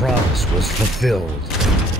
promise was fulfilled.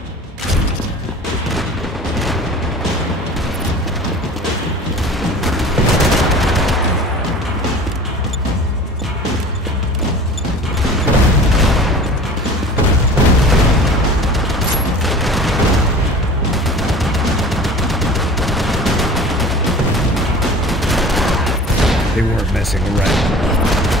They weren't messing around.